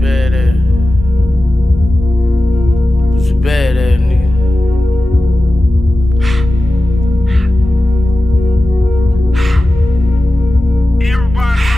bad ass. Pussy bad ass nigga.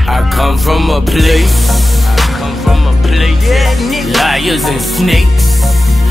I come from a place. I come from a place. Yeah. Liars and snakes.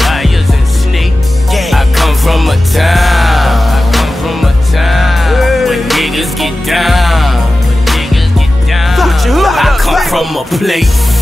Liars and snakes. Yeah. I come from a town. I come from a town where niggas get down. Where niggas get down. Put your hood I come from a place.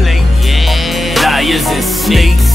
I come from a place. Yeah. Liars and snakes.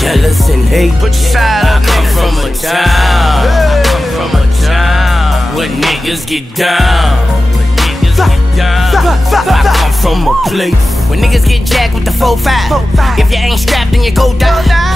Jealous and hate. Put your side I up, come from a town. I come from a town where niggas get down. Where niggas get down. I come from a place. When niggas get jacked with the 4-5 If you ain't strapped, then you go die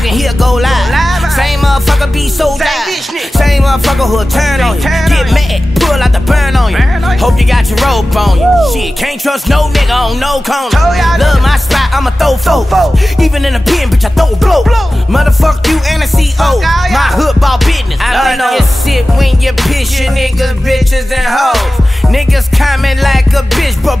Thinking he'll go live Same motherfucker be so die Same motherfucker who'll turn on you. Get mad, pull out the burn on you. Hope you got your rope on you. Shit, can't trust no nigga on no corner. Love my spot, I'ma throw four. Even in a pen, bitch, I throw blow. Motherfuck you and a CO My hood ball business. I know. you sit when you piss your niggas, bitches, and hoes. Niggas coming like a bitch, but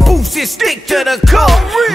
Boosie stick to the code.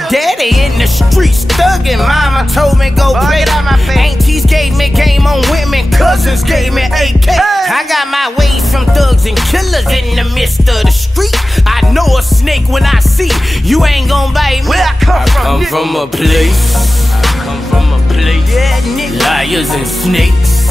Daddy in the streets, thuggin'. Mama told me go play. Aunties women, gave me AK. I got my ways from thugs and killers in the midst of the street. I know a snake when I see you ain't gon' bite me. Where I come I from, come nigga? from a place. I come from a place. Yeah, nigga. Liars and snakes.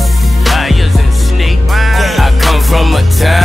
Liars and snakes. I come from a town.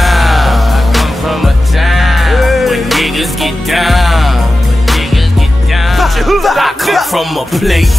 I come from a town where niggas get down. Where niggas get down. I come from a place.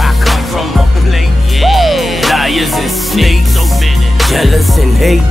I come And hate.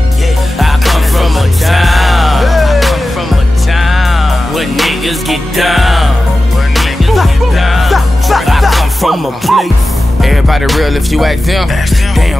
I come from a town. I come from a town where niggas get down. Where niggas get down. I come from a place. Everybody real if you ask them. Damn,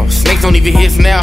don't even hiss now.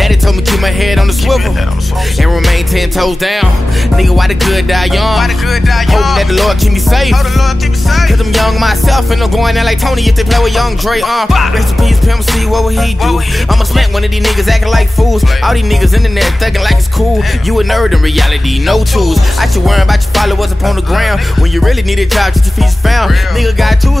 Daddy told me keep my head on the swivel and remain ten toes down. Nigga, why the good die young? Why the good die Hoping young? that the Lord keep me safe. Oh, the Lord keep me safe. Cause I'm young myself and I'm going out like Tony if they play with young Dre. Uh, rest in peace, Pimp C, what would he do? I'ma smack one of these niggas acting like fools. All these niggas in the net thinking like it's cool. You a nerd in reality, no tools. I should worry about your followers up on the ground. When you really need a job, just your feet found. Nigga got two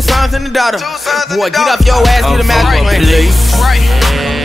sons and a daughter. Two sons and Boy, get off your ass, get a from master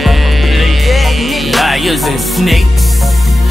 a plan. place. Right. Liars and snakes.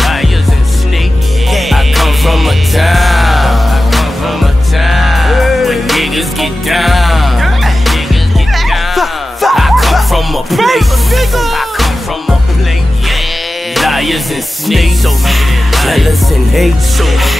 Liars and snakes. I come from a town. I come from a town where niggas get down. Niggas get down. I come from a place. I come from a place. Yeah. Liars and snakes. So many jealous and hate.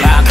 I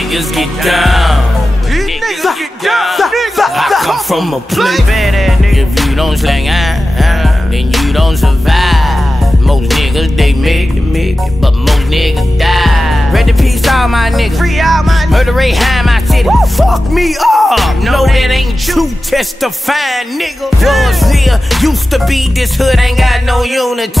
from a place. If you don't slang ah, then you don't survive. Most niggas they make it, make it, but most niggas die. Red in peace, all my niggas. Free all my niggas. Murder rate high in my city. Fuck me up. No, that ain't true. Testifying, nigga. Was real. Used to be this hood ain't got no unity.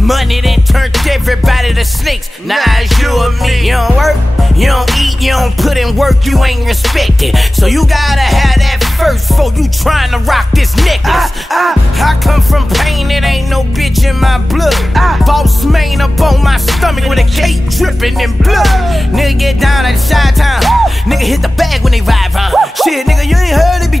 Money that turned everybody to snakes. Now it's you and me. You don't work, you don't eat, you don't put in work, you ain't respected. So you gotta have that first before you trying to rock this necklace. Ah, ah. I come from pain, it ain't no bitch in my blood. I, Boss man up on my stomach with a cake dripping in blood. Nigga get down at the side town. Nigga hit the bag when they ride round. Shit, nigga, you ain't heard it be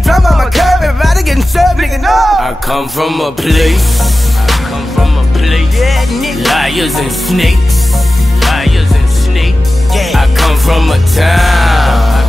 drama on my curb. Everybody getting served, nigga, no. I come from a place. I come from a place. Yeah, nigga. Liars and snakes. Liars and snakes. Yeah. I come from a town.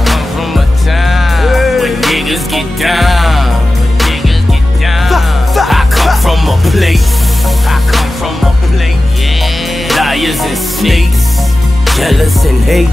Niggas get down. Niggas get down. I come from a place. I come from a place. Yeah. Liars and snakes. Jealous and hate.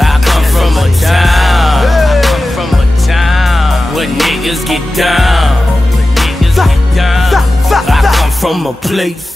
I come from a town. I come from a town niggas get down. Where niggas get down. I come from a place.